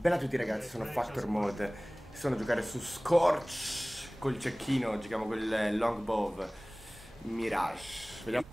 Bella a tutti ragazzi, sono Factor Mode. Sono a giocare su Scorch Col cecchino, giochiamo con il Longbow Mirage. Vediamo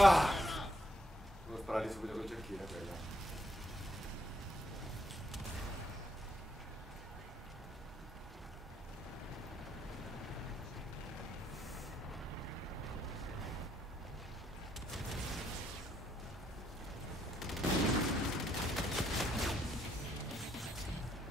Ah! Devo sparare subito col cecchino quella.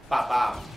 Papà! Doppia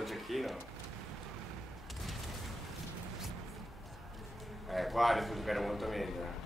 col cecchino. Eh, qua riesco a giocare molto meglio.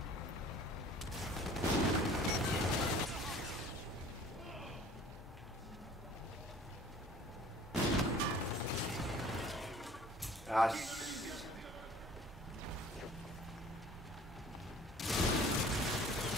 Ah,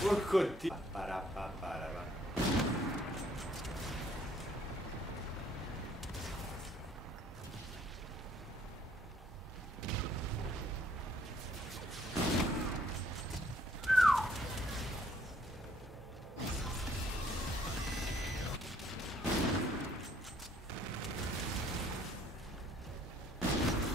Porco dio. Parapapara.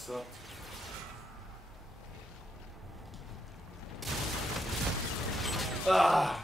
Cazzo. Ah,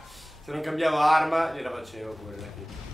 se non cambiavo arma gliela facevo pure la hit.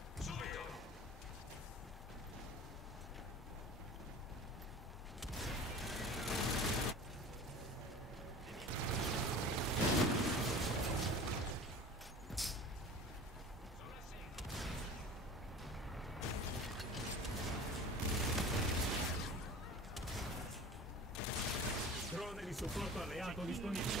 Di supporto alleato disponibile.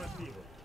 Attivo.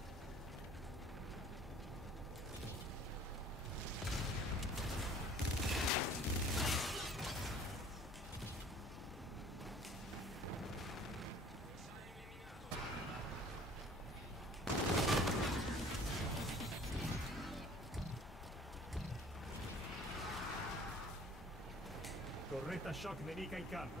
Torretta shock nemica in campo.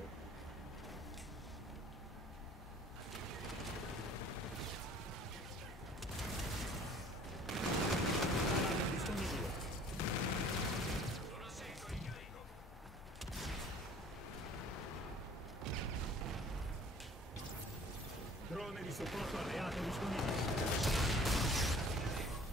Drone di supporto alleato disponibile.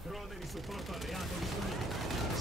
Drone di supporto alleato disponibile.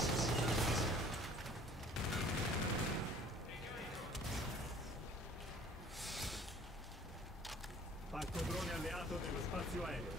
Pacco drone alleato nello spazio aereo.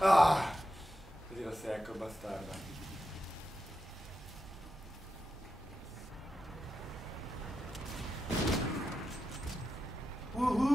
Ah! Così lo secco, bastarda. Woohoo!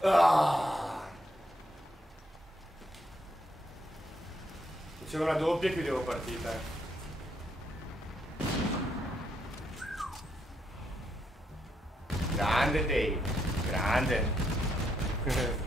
Ah! C'è una doppia e chiudevo partita. Grande Dave. Grande.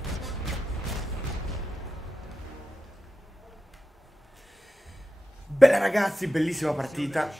Bella ragazzi, bellissima partita.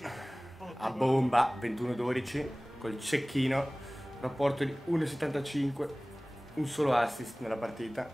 A bomba, 21-12, col cecchino. Rapporto di 1,75. Un solo assist nella partita.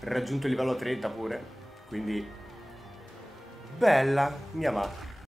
Raggiunto il livello 30 pure. Quindi... Bella, mia va.